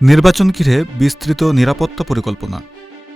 নির্বাচন ঘিরে বিস্তৃত নিরাপত্তা পরিকল্পনা,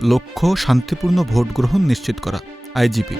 লক্ষ্য শান্তিপূর্ণ ভোট গ্রহণ নিশ্চিত করা আইজিপি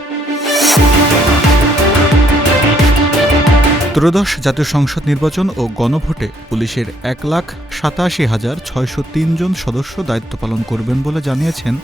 ত্রয়োদশ জাতীয় সংসদ নির্বাচন ও গণভোটে পুলিশের এক লাখ সাতাশি হাজার ছয়শো জন সদস্য দায়িত্ব পালন করবেন বলে জানিয়েছেন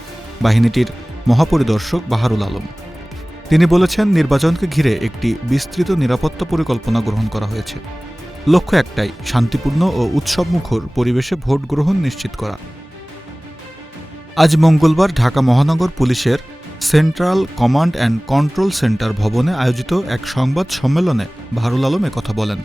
বাহিনীটির মহাপরিদর্শক বাহারুল আলম। তিনি বলেছেন, নির্বাচনকে ঘিরে একটি বিস্তৃত নিরাপত্তা পরিকল্পনা গ্রহণ করা হয়েছে। লক্ষ্য একটাই, শান্তিপূর্ণ ও উৎসবমুখর পরিবেশে ভোট গ্রহণ নিশ্চিত করা। আজ মঙ্গলবার ঢাকা মহানগর পুলিশের central command and control centre ভবনে আয়োজিত এক সংবাদ সম্মেলনে বাহারুল আলম কথা বলেন।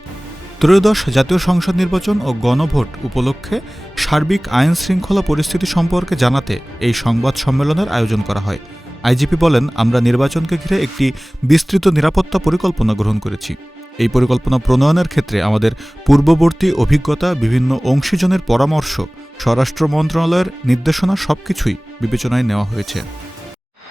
ত্রয়োদশ জাতীয় সংসদ নির্বাচন ও গণভোট উপলক্ষে সার্বিক আইন শৃঙ্খলা পরিস্থিতি সম্পর্কে জানাতে এই সংবাদ সম্মেলনের আয়োজন করা হয়। আইজিপি বলেন, আমরা নির্বাচনকে ঘিরে একটি বিস্তৃত নিরাপত্তা পরিকল্পনা গ্রহণ করেছি। এই পরিকল্পনা প্রণয়নের ক্ষেত্রে আমাদের পূর্ববর্তী অভিজ্ঞতা, বিভিন্ন অংশীজনের পরামর্শ, স্বরাষ্ট্র মন্ত্রণালয়ের নির্দেশনা সবকিছুই বিবেচনায় নেওয়া হয়েছে।